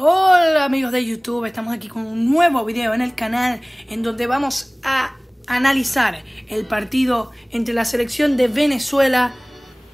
Hola amigos de YouTube, estamos aquí con un nuevo video en el canal en donde vamos a analizar el partido entre la selección de Venezuela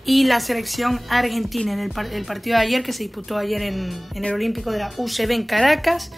y la selección argentina en el, partido de ayer que se disputó ayer en, en, el Olímpico de la UCB en Caracas,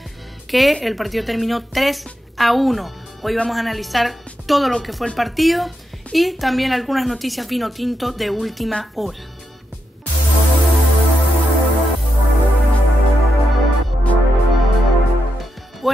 que el partido terminó 3 a 1. Hoy vamos a analizar todo lo que fue el partido y también algunas noticias vino tinto de última hora.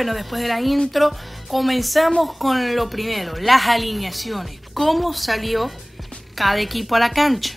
Bueno, después de la intro, comenzamos con lo primero, las alineaciones. ¿Cómo salió cada equipo a la cancha?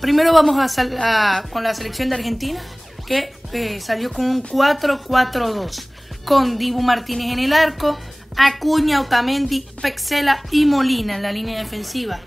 Primero vamos a, con la selección de Argentina, que eh, salió con un 4-4-2, con Dibu Martínez en el arco, Acuña, Otamendi, Pexela y Molina en la línea defensiva.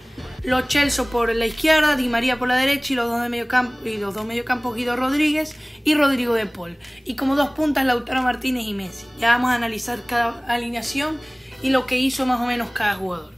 Los Chelso por la izquierda, Di María por la derecha y los dos de medio campo, y los dos mediocampos Guido Rodríguez y Rodrigo de Paul. Y como dos puntas Lautaro Martínez y Messi. Ya vamos a analizar cada alineación y lo que hizo más o menos cada jugador.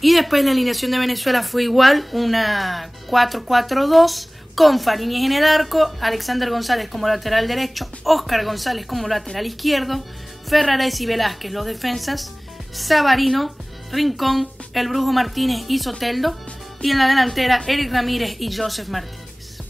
Y después la alineación de Venezuela fue igual, una 4-4-2 con Fariñez en el arco, Alexander González como lateral derecho, Oscar González como lateral izquierdo, Ferrares y Velázquez los defensas, Sabarino, Rincón, El Brujo Martínez y Soteldo, y en la delantera Eric Ramírez y Joseph Martínez.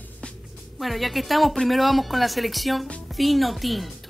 Bueno, ya que estamos, primero vamos con la selección Vino Tinto.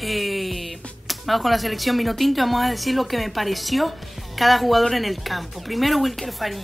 Eh, vamos con la selección Vino Tinto y vamos a decir lo que me pareció cada jugador en el campo. Primero Wilker Fariña.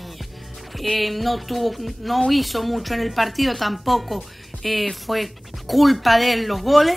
Eh, no, tuvo, no hizo mucho en el partido, tampoco eh, fue culpa de él los goles,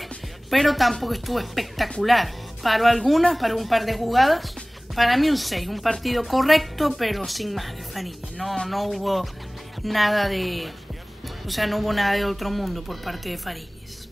pero tampoco estuvo espectacular. Paró algunas, paró un par de jugadas. Para mí un 6, un partido correcto, pero sin más de Fariña. No, no hubo nada de. O sea, no hubo nada de otro mundo por parte de Fariñez.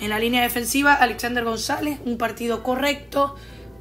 En la línea defensiva, Alexander González, un partido correcto,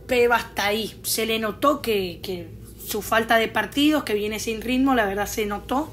pero hasta ahí. Se le notó que, su falta de partidos, que viene sin ritmo, la verdad se notó.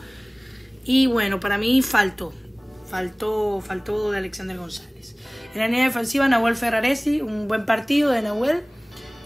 Y bueno, para mí faltó. Faltó, faltó de Alexander González. En la línea defensiva, Nahuel Ferraresi, un buen partido de Nahuel.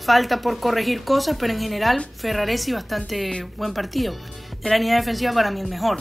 Falta por corregir cosas, pero en general, Ferraresi bastante buen partido. De la línea defensiva, para mí el mejor.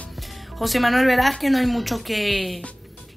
José Manuel Velázquez, no hay mucho que,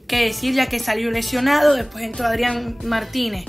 que decir, ya que salió lesionado. Después entró Adrián Martínez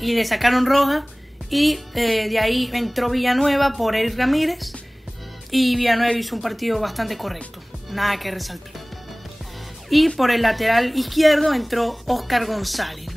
y le sacaron roja. Y eh, de ahí entró Villanueva por Eric Ramírez. Y Villanueva hizo un partido bastante correcto. Nada que resaltar. Y por el lateral izquierdo entró Oscar González.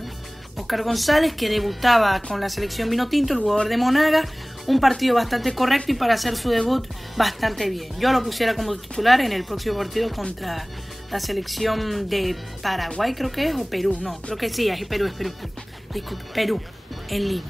Oscar González que debutaba con la selección Vinotinto, el jugador de Monaga. Un partido bastante correcto y para hacer su debut bastante bien. Yo lo pusiera como titular en el próximo partido contra la selección de Paraguay, creo que es, o Perú. No, creo que sí, es Perú, es Perú, Perú. Disculpe, Perú, en Lima.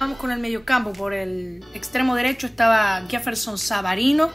Vamos con el mediocampo. Por el extremo derecho estaba Jefferson Savarino.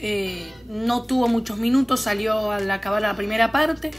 Eh, no tuvo muchos minutos, salió al acabar la primera parte.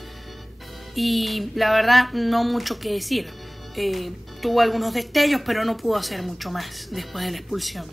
Y la verdad, no mucho que decir. Eh, tuvo algunos destellos, pero no pudo hacer mucho más después de la expulsión.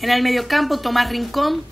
En el mediocampo, Tomás Rincón.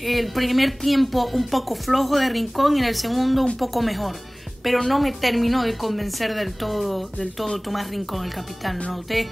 El primer tiempo un poco flojo de Rincón y en el segundo un poco mejor pero no me terminó de convencer del todo, del todo Tomás Rincón, el capitán. Lo noté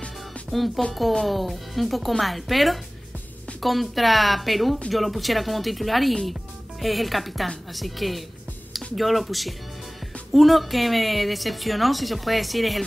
un poco, un poco mal, pero contra Perú yo lo pusiera como titular y es el capitán, así que yo lo pusiera. Uno que me decepcionó, si se puede decir, es el,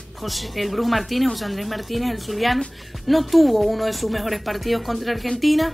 el Bruce Martínez, José Andrés Martínez, el zuliano. No tuvo uno de sus mejores partidos contra Argentina,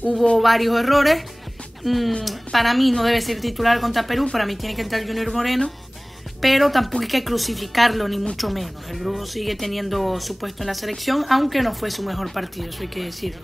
hubo varios errores. Mm, para mí no debe ser titular contra Perú, para mí tiene que entrar Junior Moreno pero tampoco hay que crucificarlo, ni mucho menos. El Brujo sigue teniendo su puesto en la selección, aunque no fue su mejor partido, eso hay que decirlo.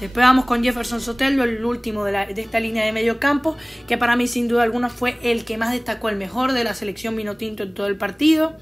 Después vamos con Jefferson Sotelo, el último de, esta línea de medio campo, que para mí sin duda alguna fue el que más destacó, el mejor de la selección Vinotinto en todo el partido.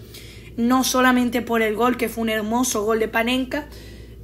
No solamente por el gol, que fue un hermoso gol de Panenka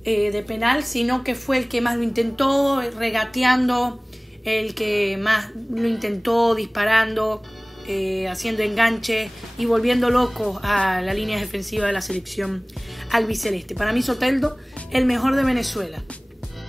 eh, de penal, sino que fue el que más lo intentó, regateando, el que más lo intentó disparando, eh, haciendo enganche y volviendo loco a la línea defensiva de la selección albiceleste. Para mí Soteldo, el mejor de Venezuela.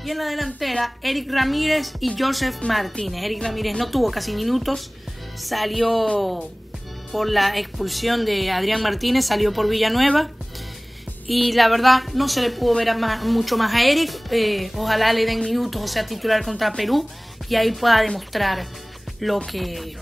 Y en la delantera, Eric Ramírez y Joseph Martínez. Eric Ramírez no tuvo casi minutos, salió por la expulsión de Adrián Martínez, salió por Villanueva. Y la verdad no se le pudo ver mucho más a Eric. Eh, ojalá le den minutos o sea titular contra Perú y ahí pueda demostrar lo que,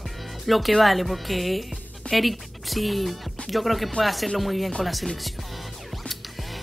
lo que vale, porque Eric sí, yo creo que puede hacerlo muy bien con la selección.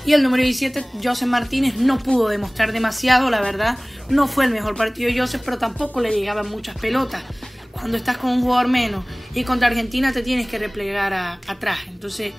Y el número 17, Joseph Martínez, no pudo demostrar demasiado, la verdad. No fue el mejor partido de Joseph, pero tampoco le llegaban muchas pelotas. Cuando estás con un jugador menos y contra Argentina te tienes que replegar atrás. Entonces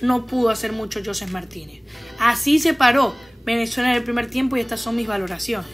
no pudo hacer mucho Joseph Martínez. Así se paró Venezuela en el primer tiempo y estas son mis valoraciones.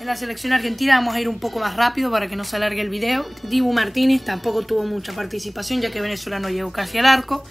En la selección argentina vamos a ir un poco más rápido para que no se alargue el video. Dibu Martínez tampoco tuvo mucha participación ya que Venezuela no llegó casi al arco.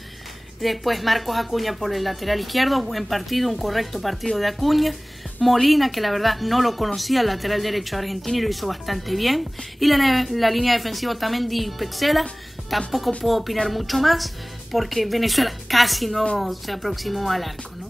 Después Marcos Acuña por el lateral izquierdo, buen partido, un correcto partido de Acuña. Molina, que la verdad no lo conocía, el lateral derecho de Argentina y lo hizo bastante bien. Y la, línea defensiva también de Pexela, tampoco puedo opinar mucho más porque Venezuela casi no se aproximó al arco. ¿no?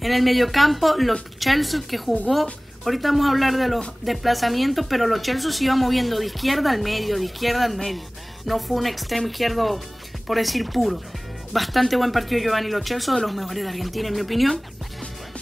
En el mediocampo, los Chelsea que jugó, ahorita vamos a hablar de los desplazamientos, pero los Chelsea se iba moviendo de izquierda al medio, de izquierda al medio. No fue un extremo izquierdo, por decir puro. Bastante buen partido Giovanni Lo de los mejores de Argentina en mi opinión.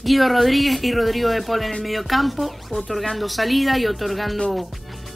Guido Rodríguez y Rodrigo de Paul en el medio campo, otorgando salida y otorgando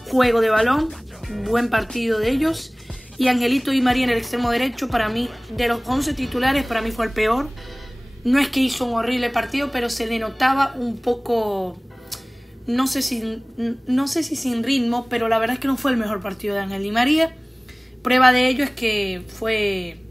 juego de balón. Buen partido de ellos. Y Angelito y María en el extremo derecho, para mí, de los 11 titulares, para mí fue el peor. No es que hizo un horrible partido, pero se denotaba un poco, no sé si, no sé si sin ritmo, pero la verdad es que no fue el mejor partido de Ángel y María. Prueba de ello es que fue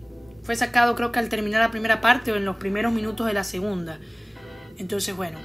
fue sacado creo que al terminar la primera parte o en los primeros minutos de la segunda. Entonces, bueno.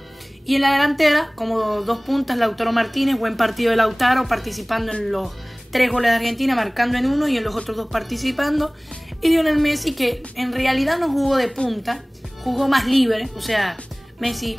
Y en la delantera, como dos puntas, Lautaro Martínez, buen partido de Lautaro, participando en los tres goles de Argentina, marcando en uno y en los otros dos participando. Y Lionel Messi, que en realidad no jugó de punta, jugó más libre. O sea, Messi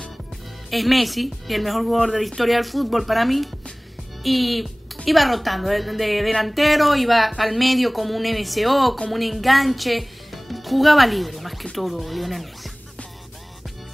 es Messi, el mejor jugador de la historia del fútbol para mí. Y iba rotando de, de delantero, iba al medio como un MCO, como un enganche jugaba libre más que todo Lionel Messi.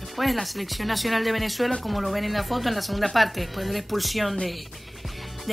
Después la selección nacional de Venezuela, como lo ven en la foto, en la segunda parte, después de la expulsión de,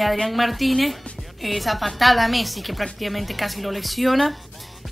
Adrián Martínez, esa patada Messi que prácticamente casi lo lesiona,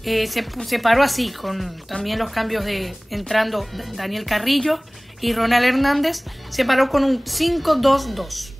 eh, se, paró así, con también los cambios de entrando Daniel Carrillo y Ronald Hernández, se paró con un 5-2-2.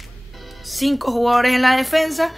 Cinco jugadores en la defensa,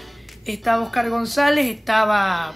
estaba Oscar González, estaba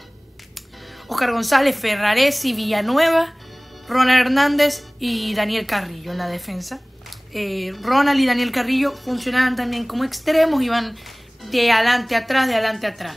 Oscar González, Ferraresi, Villanueva, Ronald Hernández y Daniel Carrillo en la defensa. Eh, Ronald y Daniel Carrillo funcionaban también como extremos, iban de adelante atrás, de adelante atrás.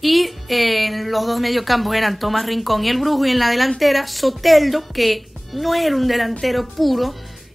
Y en los dos mediocampos eran Tomás Rincón y el Brujo, y en la delantera Soteldo, que no era un delantero puro,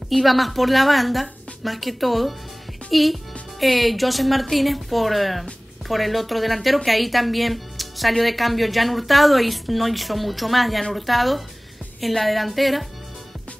iba más por la banda, más que todo, y eh, Joseph Martínez por, eh, por el otro delantero, que ahí también Salió de cambio Jan Hurtado y no hizo mucho más Jan Hurtado en la delantera.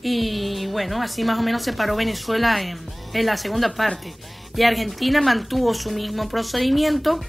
Y bueno, así más o menos se paró Venezuela en, la segunda parte. Y Argentina mantuvo su mismo procedimiento.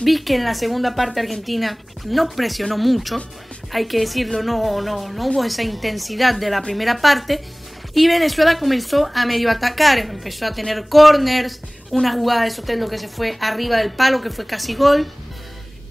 Vi que en la segunda parte Argentina no presionó mucho. Hay que decirlo, no, no, no hubo esa intensidad de la primera parte. Y Venezuela comenzó a medio atacar. Empezó a tener corners. Una jugada de Sotelo que se fue arriba del palo, que fue casi gol.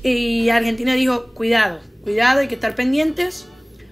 Y Argentina dijo, cuidado, cuidado, hay que estar pendientes.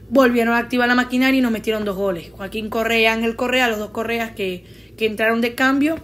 Volvieron a activar la maquinaria y nos metieron dos goles. Joaquín Correa Ángel Correa, los dos Correas que, entraron de cambio.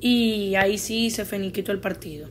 Y ahí sí se feniquitó el partido.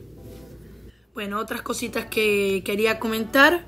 Bueno, otras cositas que quería comentar.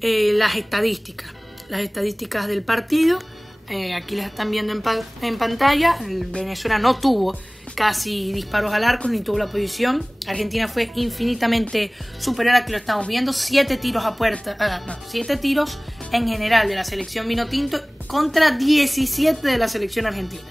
Eh, las estadísticas. Las estadísticas del partido. Eh, aquí las están viendo en, en pantalla. El Venezuela no tuvo casi disparos al arco ni tuvo la posición. Argentina fue infinitamente superior a que lo estamos viendo. Siete tiros a puerta, ah, no, siete tiros en general de la selección Tinto contra 17 de la selección argentina.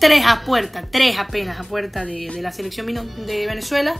Tres a puerta, tres apenas a puerta de, la selección de Venezuela,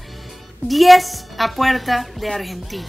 10 a puerta de Argentina.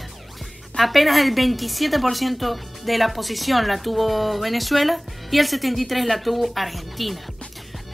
Apenas el 27% de la posición la tuvo Venezuela y el 73% la tuvo Argentina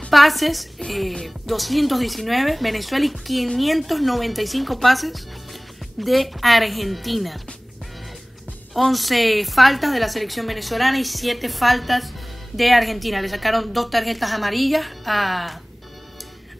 pases, 219 eh, Venezuela y 595 pases de Argentina. 11 faltas de la selección venezolana y 7 faltas de Argentina. Le sacaron dos tarjetas amarillas a,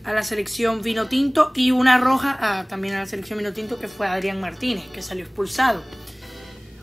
a la selección Vino Tinto y una roja también a la selección Vino Tinto que fue Adrián Martínez, que salió expulsado.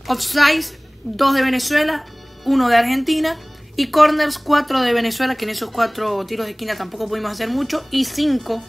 Offside, 2 de Venezuela, 1 de Argentina y corners 4 de Venezuela, que en esos 4 tiros de esquina tampoco pudimos hacer mucho. Y 5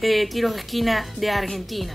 eh, tiros de esquina de Argentina.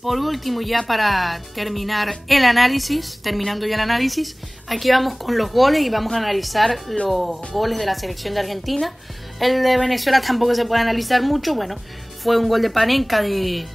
Por último, ya para terminar el análisis, terminando ya el análisis, aquí vamos con los goles y vamos a analizar los goles de la selección de Argentina. El de Venezuela tampoco se puede analizar mucho, bueno, fue un gol de Panenka de,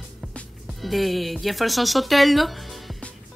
de Jefferson Soteldo,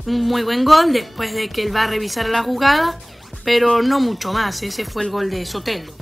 un muy buen gol después de que él va a revisar la jugada, pero no mucho más, ese fue el gol de Soteldo.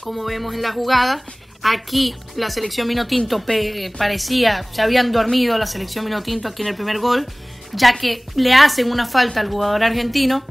Como vemos en la jugada, Aquí la selección Minotinto parecía, se habían dormido la selección Minotinto aquí en el primer gol, ya que le hacen una falta al jugador argentino.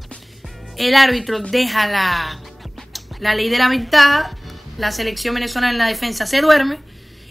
El árbitro deja la, la ley de la mitad, la selección venezolana en la defensa se duerme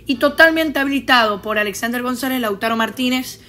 y totalmente habilitado por Alexander González, Lautaro Martínez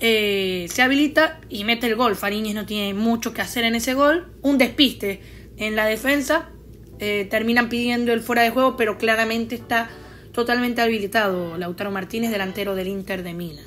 eh, se habilita y mete el gol. Fariñez no tiene mucho que hacer en ese gol. Un despiste en la defensa eh, terminan pidiendo el fuera de juego, pero claramente está totalmente habilitado Lautaro Martínez, delantero del Inter de Milán.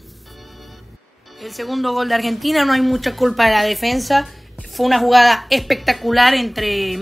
El segundo gol de Argentina, no hay mucha culpa de la defensa. Fue una jugada espectacular entre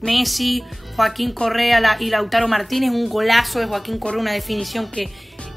Messi, Joaquín Correa y Lautaro Martínez. Un golazo de Joaquín Correa, una definición que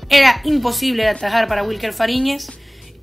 era imposible de atajar para Wilker Fariñez.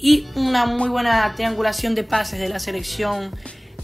Y una muy buena triangulación de pases de la selección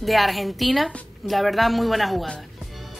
de Argentina. La verdad, muy buena jugada.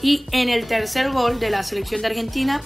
Y en el tercer gol de la selección de Argentina,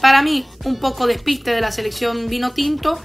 para mí un poco despiste de la selección vino tinto.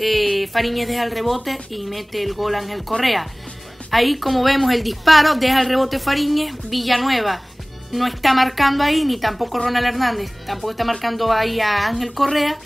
Eh, Fariñez deja el rebote y mete el gol Ángel Correa. Ahí como vemos el disparo, deja el rebote Fariñez, Villanueva no está marcando ahí, ni tampoco Ronald Hernández, tampoco está marcando ahí a Ángel Correa.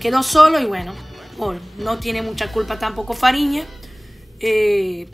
Quedó solo y bueno, gol. No tiene mucha culpa tampoco Fariñez. Eh,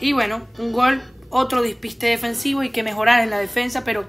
y bueno, un gol otro despiste defensivo y que mejorar en la defensa, pero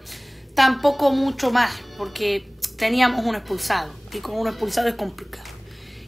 tampoco mucho más, porque teníamos un expulsado y con un expulsado es complicado.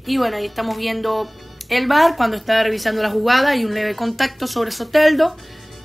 Y bueno, ahí estamos viendo el VAR cuando estaba revisando la jugada y un leve contacto sobre Soteldo.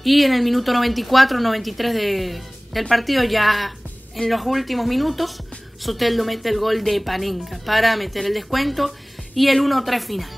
Y en el minuto 94, 93 de, del partido, ya en los últimos minutos, Soteldo mete el gol de Panenka para meter el descuento y el 1-3 final.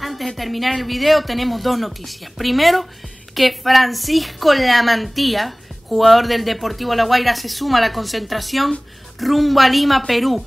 Antes de terminar el video tenemos dos noticias. Primero, que Francisco Lamantía, jugador del Deportivo La Guaira, se suma a la concentración rumbo a Lima, Perú,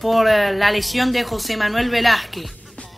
por eh, la lesión de José Manuel Velázquez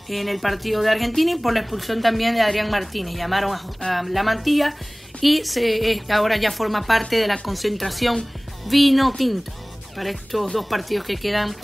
en el partido de Argentina y por la expulsión también de Adrián Martínez. Llamaron a, La Mantilla y se, ahora ya forma parte de la concentración vino tinto para estos dos partidos que quedan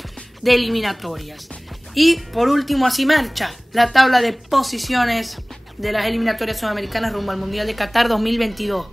de eliminatorias. Y por último, así marcha la tabla de posiciones de las eliminatorias sudamericanas rumbo al Mundial de Qatar 2022.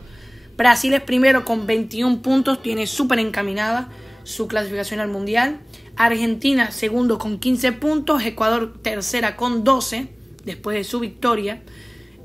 Brasil es primero con 21 puntos, tiene súper encaminada su clasificación al Mundial. Argentina segundo con 15 puntos, Ecuador tercera con 12 después de su victoria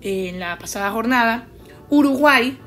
eh, en la pasada jornada. Uruguay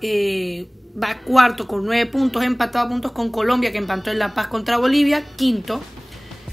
eh, va cuarto con 9 puntos, empatado a puntos con Colombia que empató en La Paz contra Bolivia, quinto.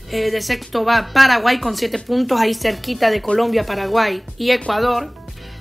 Eh, de sexto va Paraguay con 7 puntos, ahí cerquita de Colombia, Paraguay y Ecuador.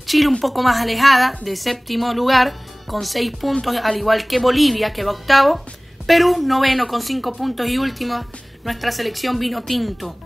Chile un poco más alejada, de séptimo lugar, con 6 puntos, al igual que Bolivia, que va octavo. Perú, noveno, con 5 puntos. Y último, nuestra selección vino tinto,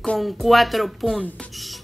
con 4 puntos.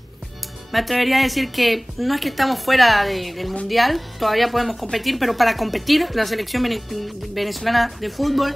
Me atrevería a decir que no es que estamos fuera del mundial, todavía podemos competir, pero para competir, la selección venezolana de fútbol,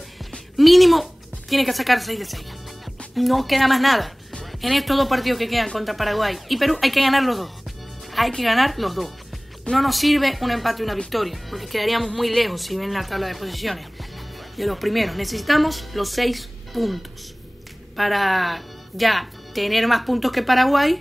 mínimo, tiene que sacar 6 de 6 no queda más nada. En estos dos partidos que quedan contra Paraguay y Perú hay que ganar los dos. Hay que ganar los dos. No nos sirve un empate y una victoria, porque quedaríamos muy lejos si ven la tabla de posiciones de los primeros. Necesitamos los seis puntos para ya tener más puntos que Paraguay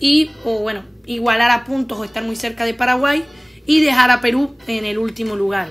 y, o bueno, igualar a puntos o estar muy cerca de Paraguay y dejar a Perú en el último lugar.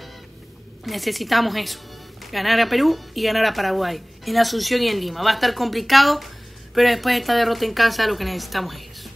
Necesitamos eso ganar a Perú y ganar a Paraguay, en Asunción y en Lima. Va a estar complicado, pero después de esta derrota en casa lo que necesitamos es eso.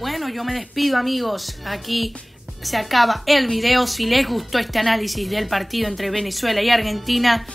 Bueno, yo me despido amigos, aquí se acaba el video. Si les gustó este análisis del partido entre Venezuela y Argentina,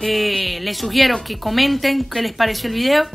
eh, les sugiero que comenten qué les pareció el video,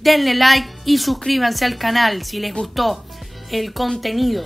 denle like y suscríbanse al canal si les gustó el contenido.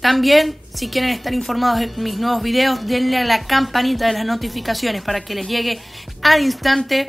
También, si quieren estar informados de mis nuevos videos, denle a la campanita de las notificaciones para que les llegue al instante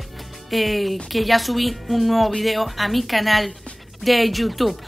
eh, que ya subí un nuevo video a mi canal de YouTube.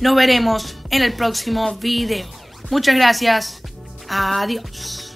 Nos veremos en el próximo video. Muchas gracias. Adiós.